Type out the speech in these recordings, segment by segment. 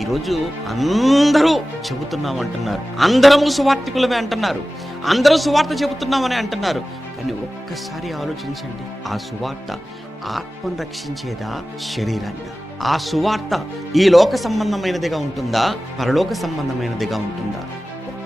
ఈరోజు అందరూ చెబుతున్నాం అంటున్నారు అందరము సువార్థికులమే అంటున్నారు. అందరూ సువార్త చెబుతున్నామని అంటున్నారు. కానీ ఒక్కసారి ఆలోచించండి. ఆ సువార్త ఆత్మను రక్షించేదా? శరీరాన్ని ఆ సువార్త ఈ లోక సంబంధమైనదిగా ఉంటుందా? పరలోక సంబంధమైనదిగా ఉంటుందా?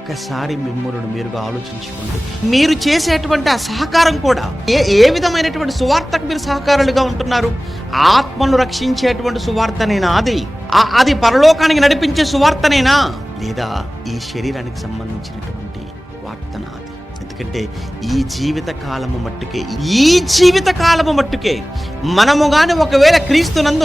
ఒక్కసారి మిమ్మల్ని మీరుగా ఆలోచించుకోండి. మీరు చేసేటువంటి ఆ సహకారం కూడా ఏ ఏ విధమైనటువంటి సువార్తకు మీరు సహకారులుగా ఉంటున్నారు? ఆత్మను రక్షించేటువంటి సువార్తనేనా అది? ఆ- అది పరలోకానికి నడిపించే సువార్తనేనా? లేదా ఈ శరీరానికి సంబంధించినటువంటి వార్తనా అది? ఎందుకంటే ఈ జీవిత కాలము మట్టుకే ఈ జీవిత కాలము మట్టుకే మనము గాని ఒకవేళ క్రీస్తునందు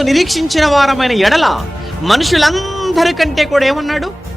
నిరీక్షించిన వారమైన ఎడల మనుషులందరికంటే కూడా ఏమన్నాడు?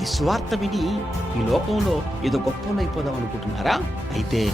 ఈ స్వార్థ విని ఈ లోకంలో ఏదో గొప్పలైపోదాం అనుకుంటున్నారా? అయితే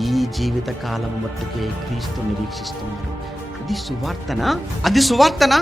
ఈ జీవిత కాలం మట్టుకే క్రీస్తు నిరీక్షిస్తున్నారు అది సువార్తనా? అది సువార్తనా?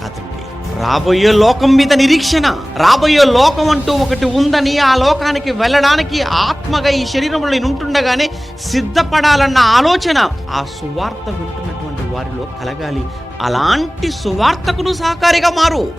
కాదండి. రాబోయే లోకం మీద నిరీక్షణ. రాబోయే లోకం అంటూ ఒకటి ఉందని ఆ లోకానికి వెళ్ళడానికి ఆత్మగా ఈ శరీరంలో నేను ఉంటుండగానే సిద్ధపడాలన్న ఆలోచన ఆ సువార్త వింటున్నటువంటి వారిలో కలగాలి. అలాంటి సువార్తకును సహకారిగా మారు.